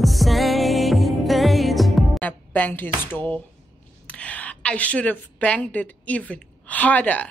the same page. I banged his door. I should have banged it even harder.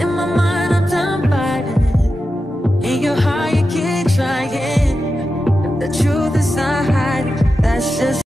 In my mind, I'm done fighting. In your heart, you keep trying. The truth is not hiding. That's just.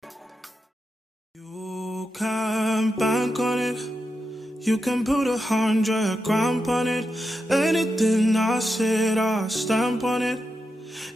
You can bank on it. You can put a hundred grand on it. Anything I said, I stamp on it.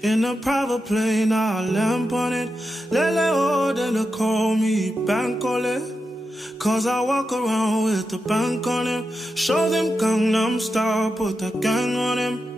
In a private plane, I lamp on it. Lele oh, then they call me Bankole. Cause I walk around with the bank on him. Show them Gangnam style, put the gang on him.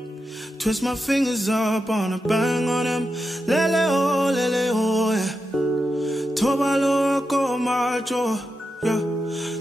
Twist my fingers up on a bang on him. Lele oh, lele oh, yeah. Tobalo ko macho, yeah.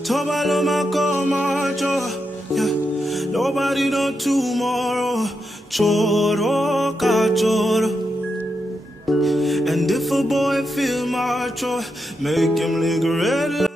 Tobalo mako macho, yeah. Nobody know tomorrow. Choro ka choro. And if a boy feel macho, make him lick red light.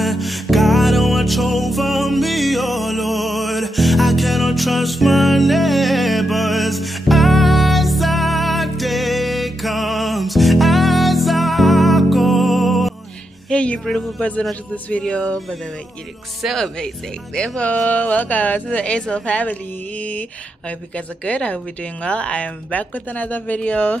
Hey you beautiful person watching this video, by the way, you look so amazing. Therefore, welcome to the ASL family. I hope you guys are good. I hope you're doing well. I am back with another video.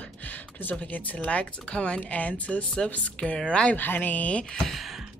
Please don't forget to like, to comment, and to subscribe, honey.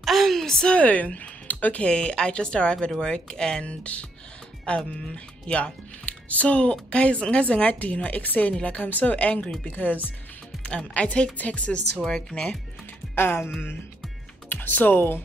Um, so okay, I just arrived at work and um yeah. So guys, ngaze ngadinwa ekuseni like I'm so angry because um I take taxis to work ne. Um so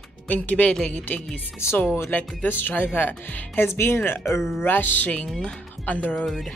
so like this driver has been rushing on the road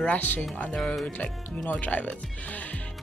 rushing on the road like you know drivers.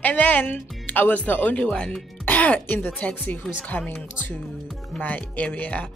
And then i was the only one in the taxi who's coming to my area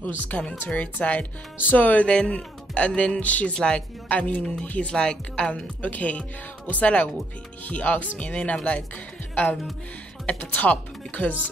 who's coming to red side so then and then she's like i mean he's like um okay usala whoopee he asked me and then i'm like um at the top because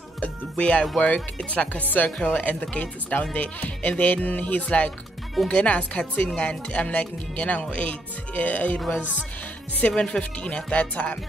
where I work it's like a circle and the gate is down there. And then he's like ungena asikhathini kanti? I'm like ngingena ngo8 it was 7:15 at that time.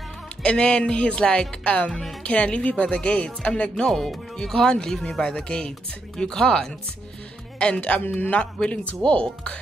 And then he's like um can I leave you by the gate? I'm like no you can't leave me by the gate. You can't. And I'm not willing to walk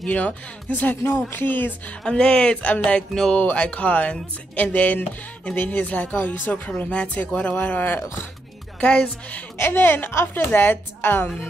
you know? He's like no please. I'm late. I'm like no i can't. And then and then he's like oh you're so problematic. What what, guys and then after that um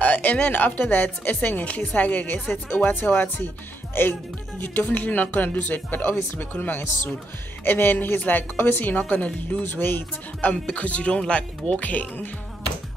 uh, and then after that esengehlisa ke esethi wathi wathi eh, you're definitely not gonna lose weight but obviously bekhuluma ngesizulu. And then he's like obviously you're not gonna lose weight um because you don't like walking.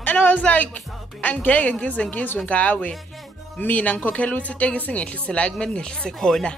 And i was like I'm angeke ngize ngizwe ngawe mina ngikhokhela ukuthi itekisi ngehlise la kumele ngehlise khona.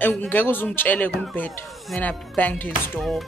Ngeke uzungitshele kumbhedo then i banged his door.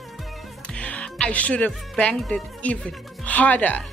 I should have banged it even harder.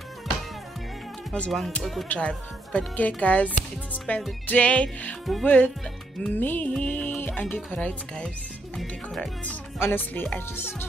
Waze wangicika udrive but ke guys it's spend the day with me. Angikho right guys angikho right. Honestly i just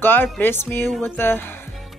god bless me with a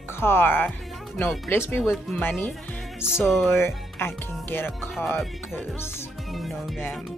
car. No bless me with money. So I can get a car because no ma'am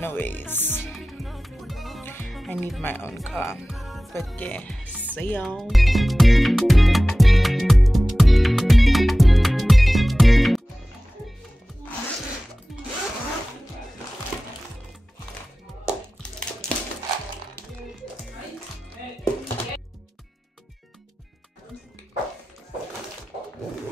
no ways. I need my own car. But yeah see y'all.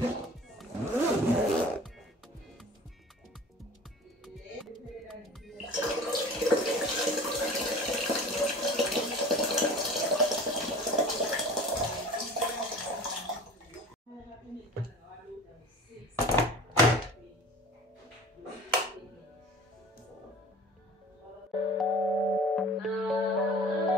Whip,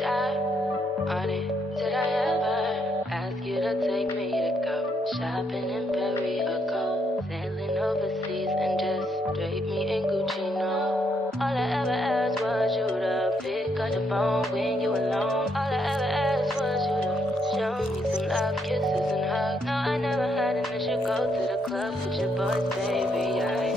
it. Did I ever ask you to take me to go shopping in Perry or go Sailing overseas and just drape me in Gucci, no. All I ever asked was you to pick up the phone when you alone. All I ever asked was you to show me some love, kisses and hugs. No, I never had an issue. Go to the club with your boys, baby. I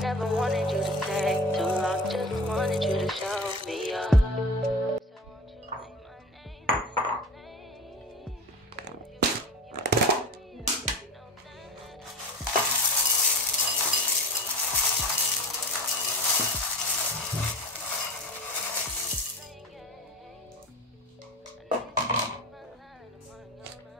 never wanted you to stay too long, just wanted you to show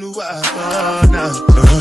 Where the Blue iPhone. Uh-huh.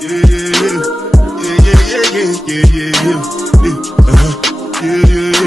Yeah, yeah, yeah. Yeah, yeah, yeah, yeah, yeah, yeah, yeah. Uh-huh. Yeah, yeah.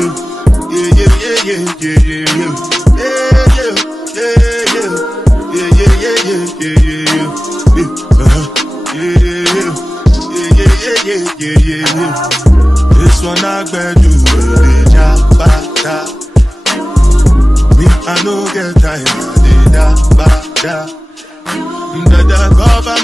Yeah, yeah, yeah, yeah, yeah, yeah, yeah. Yeah,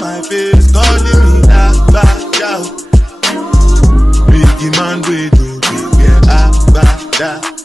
my face, calling me Agbada. Biggie man, we do big yeah, Agbada. Ah,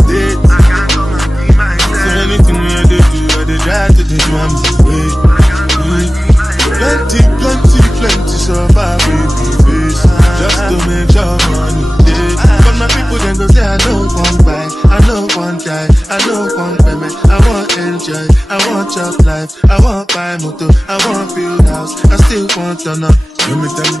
buy motor, I want build house, I still want to know. Let me tell you.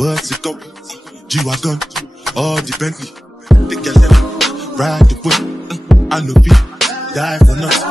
What's it go? G-Wagon, all the Bentley. The girl ride the whip. Uh, I know we die for nothing.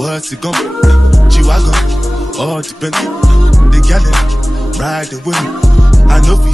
What's it go? G-Wagon, all the Bentley. The girl ride the whip. I know we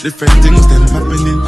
different things them happening,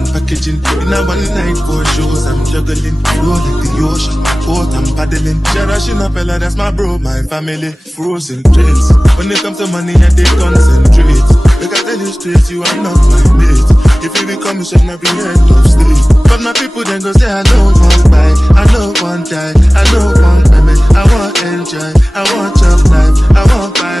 packaging. In a one night for shows, I'm juggling. Like the ocean, port I'm paddling. Cherishing a fella, that's my bro, my family. Frozen dreams. When it comes to money, I they concentrate. Look, I tell you straight, you are not my mate. If you become a shall be end of stage. But my people then go say, I know one buy, I know one die, I know one payment. I want enjoy, I want job life, I want buy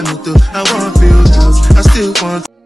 motor, I want build house, I still want.